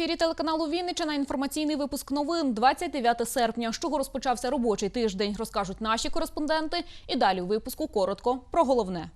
ефірі телеканалу Вінниччина. Інформаційний випуск новин 29 серпня. З чого розпочався робочий тиждень, розкажуть наші кореспонденти. І далі у випуску коротко про головне.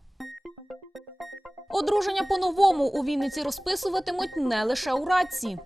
Одруження по-новому у Вінниці розписуватимуть не лише у Радці.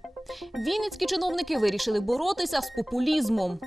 Вінницькі чиновники вирішили боротися з популізмом.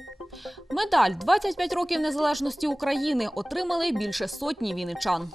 Медаль «25 років незалежності України отримали більше сотні вінничан.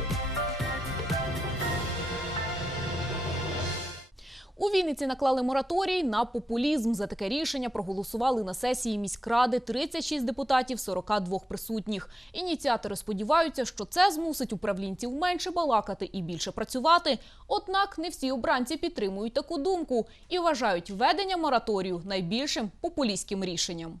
У Вінниці наклали мораторій на популізм. За таке рішення проголосували на сесії міськради 36 депутатів, 42 присутніх. Ініціатори сподіваються, що це змусить управлінців менше балакати і більше працювати. Однак не всі обранці підтримують таку думку і вважають введення мораторію найбільшим популістським рішенням.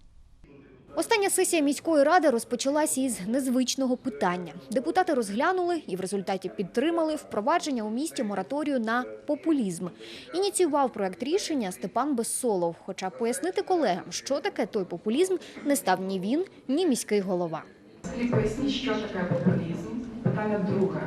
Остання сесія міської ради розпочалася із незвичного питання. Депутати розглянули і в результаті підтримали впровадження у місті мораторію на популізм. Ініціював проект рішення Степан Безсолов. Хоча пояснити колегам, що таке той популізм, не став ні він, ні міський голова. Взагалі поясніть, що таке популізм. Питання друге.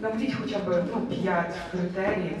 Наведіть хоча б ну, 5 критеріїв,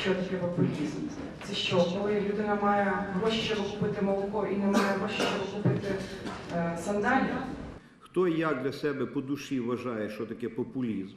що таке популізм. Це що, коли людина має гроші, щоб купити молоко і не має грошей, щоб купити е, сандалі? Хто і як для себе по душі вважає, що таке популізм,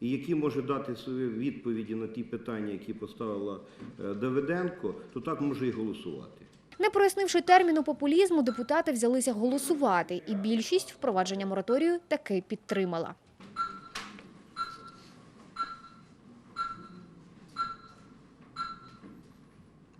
і які може дати свої відповіді на ті питання, які поставила е, Давиденко, то так може і голосувати. Не прояснивши терміну популізму, депутати взялися голосувати, і більшість впровадження мораторію таки підтримала. –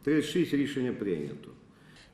36 рішення прийнято.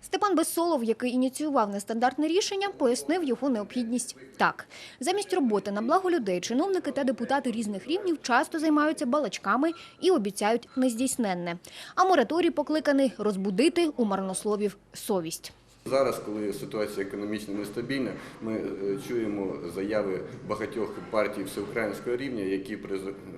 Степан Безсолов, який ініціював нестандартне рішення, пояснив його необхідність так: замість роботи на благо людей, чиновники та депутати різних рівнів часто займаються балачками і обіцяють нездійсненне. А мораторій покликаний розбудити у марнословів совість. Зараз, коли ситуація економічно нестабільна, ми е, чуємо заяви багатьох партій всеукраїнського рівня, які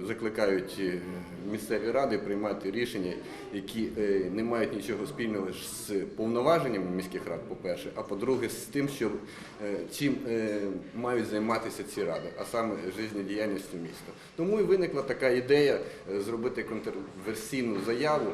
закликають е, місцеві ради приймати рішення, які е, не мають нічого спільного з повноваженнями міських рад, по-перше, а по-друге, з тим, що чим мають займатися ці ради, а саме життєдіяльністю міста. Тому і виникла така ідея зробити контроверсійну заяву.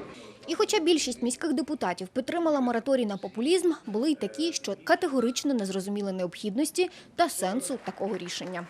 І хоча більшість міських депутатів підтримала мораторій на популізм, були й такі, що категорично не зрозуміли необхідності та сенсу такого рішення.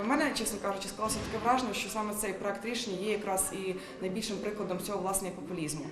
У мене, чесно кажучи, склалося таке враження, що саме цей проект рішення є якраз і найбільшим прикладом цього власне популізму.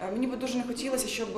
Е, Мені би дуже не хотілося, щоб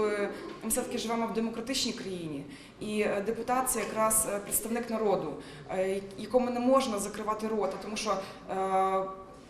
ми все-таки живемо в демократичній країні, і е, депутат це якраз е, представник народу, е, якому не можна закривати рота, тому що.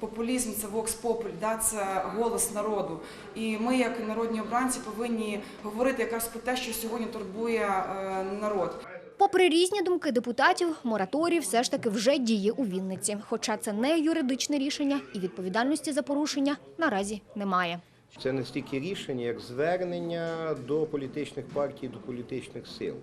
Популізм це вокс популь, да, це голос народу. І ми, як народні обранці, повинні говорити якраз про те, що сьогодні турбує е, народ. Попри різні думки депутатів, мораторій все ж таки вже діє у Вінниці. Хоча це не юридичне рішення і відповідальності за порушення наразі немає. Це не стільки рішення, як звернення до політичних партій, до політичних сил.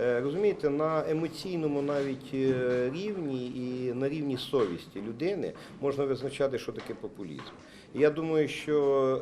Е, Розумієте, на емоційному навіть е, рівні і на рівні совісті людини можна визначати, що таке популізм. Я думаю, що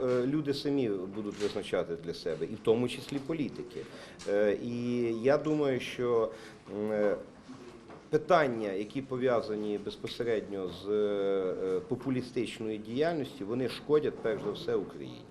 е, люди самі будуть визначати для себе, і в тому числі політики. І я думаю, що питання, які пов'язані безпосередньо з е, популістичною діяльністю, вони шкодять перш за все Україні.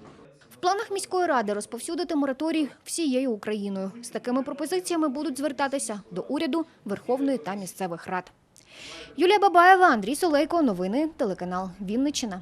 В планах міської ради розповсюдити мораторій всією Україною. З такими пропозиціями будуть звертатися до уряду, Верховної та місцевих рад. Юлія Бабаєва, Андрій Солейко. Новини телеканал Вінниччина.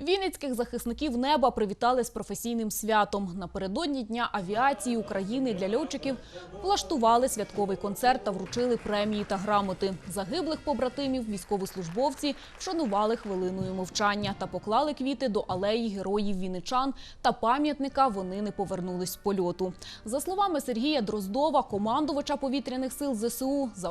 Вінницьких захисників неба привітали з професійним святом. Напередодні Дня авіації України для льотчиків влаштували святковий концерт та вручили премії та грамоти. Загиблих побратимів військовослужбовці вшанували хвилиною мовчання та поклали квіти до алеї героїв вінничан та пам'ятника вони не повернулись з польоту. За словами Сергія Дроздова, командувача повітряних сил ЗСУ, за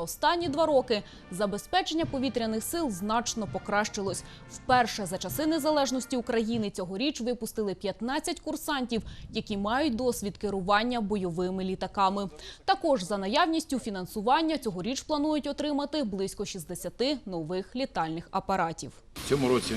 останні два роки забезпечення повітряних сил значно покращилось. Вперше за часи незалежності України цьогоріч випустили 15 курсантів, які мають досвід керування бойовими літаками. Також за наявністю фінансування цьогоріч планують отримати близько 60 нових літальних апаратів. В цьому році,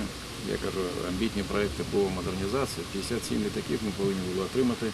я кажу, амбітні проекти по модернізації. 57 літаків ми повинні були отримати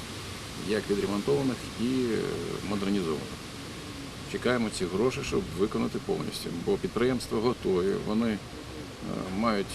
як відремонтованих і е, модернізованих. чекаємо ці гроші, щоб виконати повністю. Бо підприємства готові, вони мають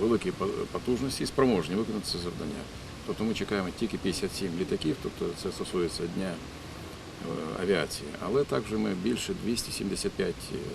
великі по- потужності і спроможні виконати це завдання. Тобто ми чекаємо тільки 57 літаків, тобто це стосується дня е, авіації. Але також ми більше 275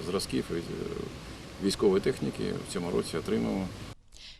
зразків е, військової техніки в цьому році отримаємо.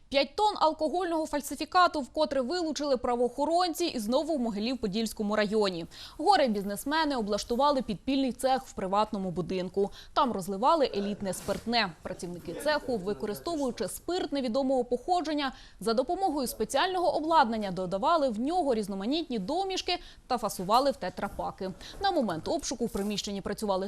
П'ять тонн алкогольного фальсифікату вкотре вилучили правоохоронці і знову в Могилів-Подільському районі. Горе бізнесмени облаштували підпільний цех в приватному будинку. Там розливали елітне спиртне. Працівники цеху, використовуючи спирт невідомого походження, за допомогою спеціального обладнання додавали в нього різноманітні домішки та фасували в тетрапаки. На момент обшуку в приміщенні працювали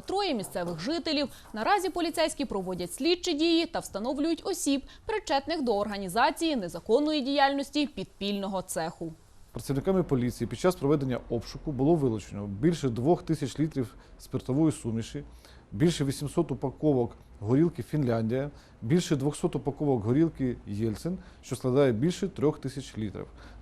троє місцевих жителів. Наразі поліцейські проводять слідчі дії та встановлюють осіб, причетних до організації незаконної діяльності підпільного цеху. Працівниками поліції під час проведення обшуку було вилучено більше 2 тисяч літрів спиртової суміші, більше 800 упаковок горілки Фінляндія, більше 200 упаковок горілки Єльцин, що складає більше 3 тисяч літрів,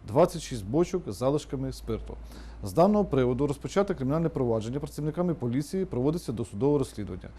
26 бочок з залишками спирту. З даного приводу розпочато кримінальне провадження працівниками поліції проводиться досудове розслідування.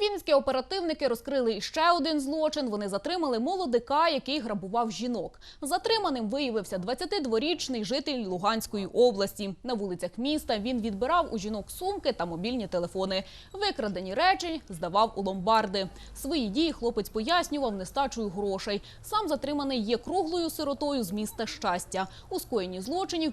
Вінницькі оперативники розкрили іще один злочин. Вони затримали молодика, який грабував жінок. Затриманим виявився 22-річний житель Луганської області. На вулицях міста він відбирав у жінок сумки та мобільні телефони. Викрадені речі здавав у ломбарди. Свої дії хлопець пояснював нестачою грошей. Сам затриманий є круглою сиротою з міста щастя. У скоєнні злочинів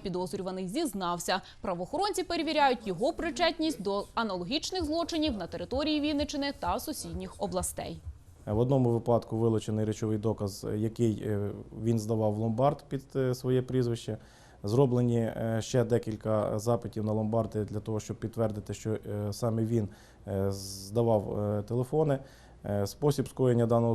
підозрюваний зізнався. Правоохоронці перевіряють його причетність до аналогічних злочинів на території Вінничини та сусідніх областей. В одному випадку вилучений речовий доказ, який е, він здавав в ломбард під е, своє прізвище. Зроблені е, ще декілька запитів на ломбарди для того, щоб підтвердити, що е, саме він е, здавав е, телефони. Е, Спосіб скоєння даного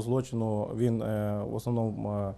злочину він е, в основному е,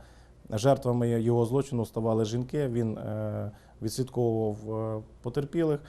жертвами його злочину ставали жінки. Він е, відслідковував е, потерпілих.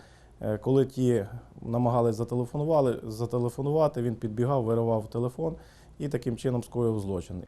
Е, Коли ті намагались зателефонували, зателефонувати, він підбігав, виривав телефон і таким чином скоїв злочин.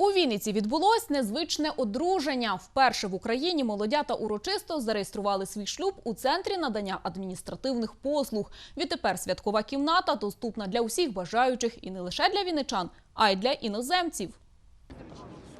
У Вінниці відбулось незвичне одруження. Вперше в Україні молодята урочисто зареєстрували свій шлюб у центрі надання адміністративних послуг. Відтепер святкова кімната доступна для усіх бажаючих і не лише для вінничан, а й для іноземців.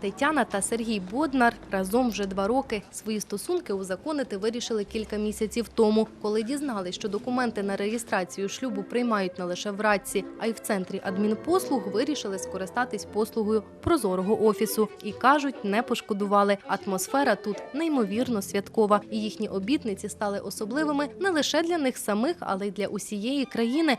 Тетяна та Сергій Боднар разом вже два роки. Свої стосунки узаконити вирішили кілька місяців тому, коли дізнали, що документи на реєстрацію шлюбу приймають не лише в Радці, а й в центрі адмінпослуг вирішили скористатись послугою прозорого офісу. І кажуть, не пошкодували. Атмосфера тут неймовірно святкова. І їхні обітниці стали особливими не лише для них самих, але й для усієї країни,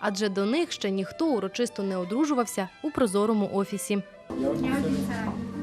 адже до них ще ніхто урочисто не одружувався у прозорому офісі. Я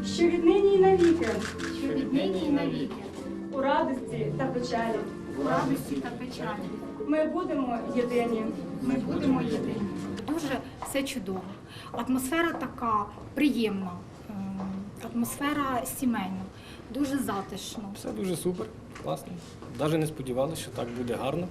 що віднині і навіки, що віднині і навіки, у радості та печалі, у радості та печалі. Ми будемо єдині, ми будемо єдині. Дуже все чудово. Атмосфера така приємна, ем, атмосфера сімейна, дуже затишно. Все дуже супер, класно. Навіть не сподівалися, що так буде гарно.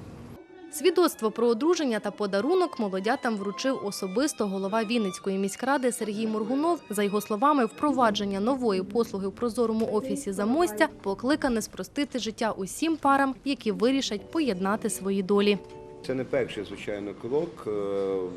Свідоцтво про одруження та подарунок молодятам вручив особисто голова Вінницької міськради Сергій Моргунов. За його словами, впровадження нової послуги в прозорому офісі замостя покликане спростити життя усім парам, які вирішать поєднати свої долі. Це не перший, звичайно, крок е,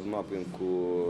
в напрямку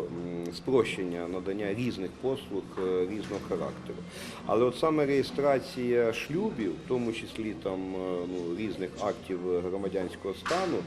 спрощення надання різних послуг е, різного характеру. Але от саме реєстрація шлюбів, в тому числі там е, ну, різних актів громадянського стану,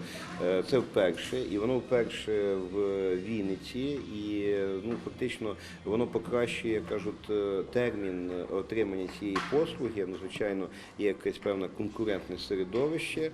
це вперше, і воно вперше в Вінниці, і ну фактично воно покращує, кажуть, термін отримання цієї послуги. Ну, звичайно, є якесь певне конкурентне середовище.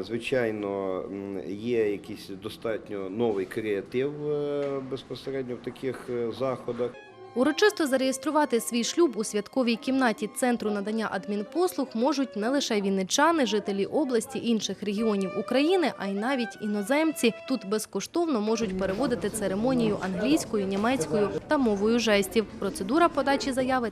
Звичайно, є якийсь достатньо новий креатив е, безпосередньо в таких е, заходах. Урочисто зареєструвати свій шлюб у святковій кімнаті центру надання адмінпослуг можуть не лише вінничани, жителі області інших регіонів України, а й навіть іноземці. Тут безкоштовно можуть переводити церемонію англійською, німецькою та мовою жестів. Процедура подачі заяви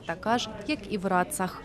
така ж, як і в Радцах.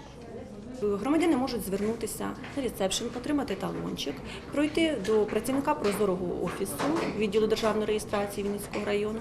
Громадяни можуть звернутися на ресепшн, отримати талончик, пройти до працівника прозорого офісу відділу державної реєстрації Вінницького району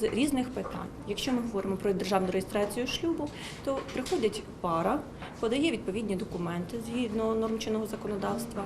з різних питань. Якщо ми говоримо про державну реєстрацію шлюбу, то приходить пара, подає відповідні документи згідно норм чинного законодавства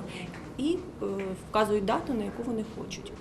і е, вказують дату, на яку вони хочуть.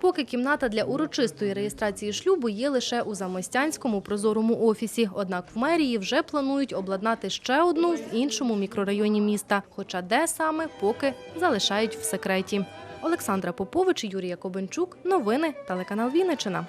Поки кімната для урочистої реєстрації шлюбу є лише у Замостянському прозорому офісі. Однак в мерії вже планують обладнати ще одну в іншому мікрорайоні міста. Хоча де саме, поки залишають в секреті. Олександра Попович, Юрій Якобенчук. Новини. Телеканал Вінниччина.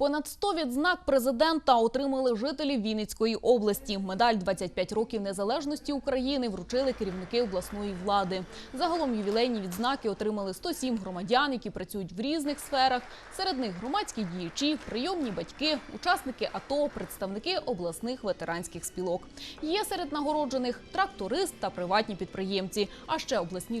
Понад 100 відзнак президента отримали жителі Вінницької області. Медаль «25 років незалежності України вручили керівники обласної влади. Загалом ювілейні відзнаки отримали 107 громадян, які працюють в різних сферах. Серед них громадські діячі, прийомні батьки, учасники АТО, представники обласних ветеранських спілок. Є серед нагороджених тракторист та приватні підприємці, а ще обласні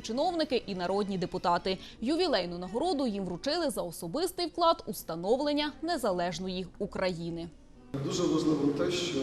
чиновники і народні депутати. Ювілейну нагороду їм вручили за особистий вклад у становлення незалежної України. Дуже важливо те, що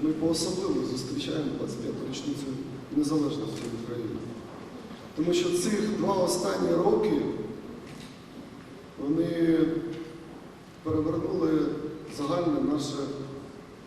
ми по-особливо зустрічаємо 25-ту річницю незалежності України. Тому що цих два останні роки вони перевернули загальне наше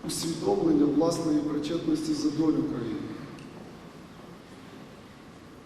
усвідомлення власної причетності за долю країни.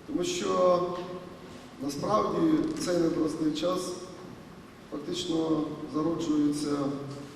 Тому що насправді цей непростий час фактично зароджується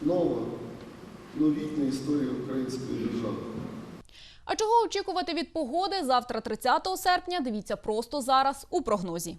нова, новітня історія української держави. А чого очікувати від погоди завтра, 30 серпня? Дивіться просто зараз у прогнозі.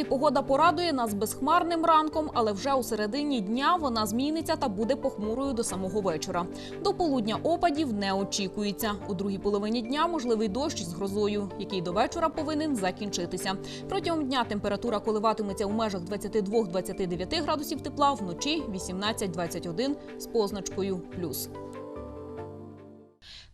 У погода порадує нас безхмарним ранком, але вже у середині дня вона зміниться та буде похмурою до самого вечора. До полудня опадів не очікується. У другій половині дня можливий дощ з грозою, який до вечора повинен закінчитися. Протягом дня температура коливатиметься у межах 22-29 градусів тепла, вночі 18-21 з позначкою плюс.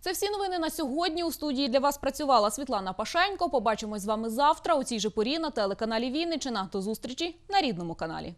Це всі новини на сьогодні. У студії для вас працювала Світлана Пашенько. Побачимось з вами завтра у цій же порі на телеканалі Вінничина. До зустрічі на рідному каналі.